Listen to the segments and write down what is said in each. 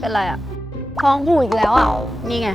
เป็นไรอะท้องผูกอีกแล้วอะนี่ไง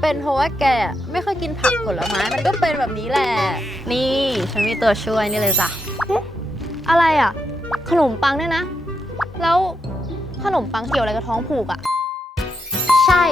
เป็นเพราะว่าแกไม่ค่อยกินผักผลไม้ มันก็เป็นแบบนี้แหละ นี่ฉันมีตัวช่วยนี่เลยจ้ะอะไรอะขนมปังเนี่ยนะ แล้วขนมปังเกี่ยวอะไรกับท้องผูกอะใช่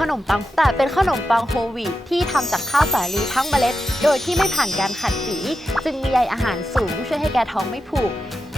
ขนมปังแต่เป็นขนมปังโฮลวีตที่ทำจากข้าวสาลีทั้งเมล็ด โดยที่ไม่ผ่านการขัดสี จึงมีใยอาหารสูงช่วยให้แกท้องไม่ผูก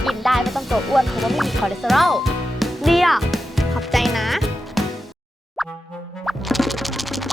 กินได้ไม่ต้องตัวอ้วนเพราะว่าไม่มีคอเลสเตอรอลดีอะ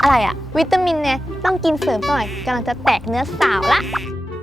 อะไรอะวิตามินเนี่ยต้องกินเสริมหน่อยกำลังจะแตกเนื้อสาวละ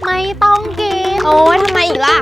ไม่ต้องกิน โอ้ยทำไมอีกล่ะ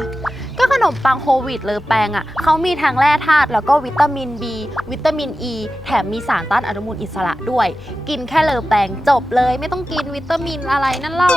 ก็ขนมปังโฮลวีตเลอแปงอะ่ะเขามีทั้งแร่ธาตุแล้วก็วิตามิน B วิตามิน E แถมมีสารต้านอนุมูลอิสระด้วย กินแค่เลอแปงจบเลย ไม่ต้องกินวิตามินอะไรนั่นเล่า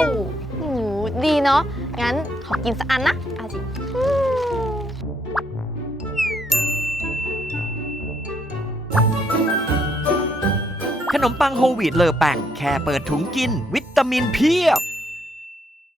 โอ้โหดีเนาะงั้นขอกินสักอันนะเอาสิข นมปังโฮลวีตเลอแปงแค่เปิดถุงกิน วิตามินเพียบ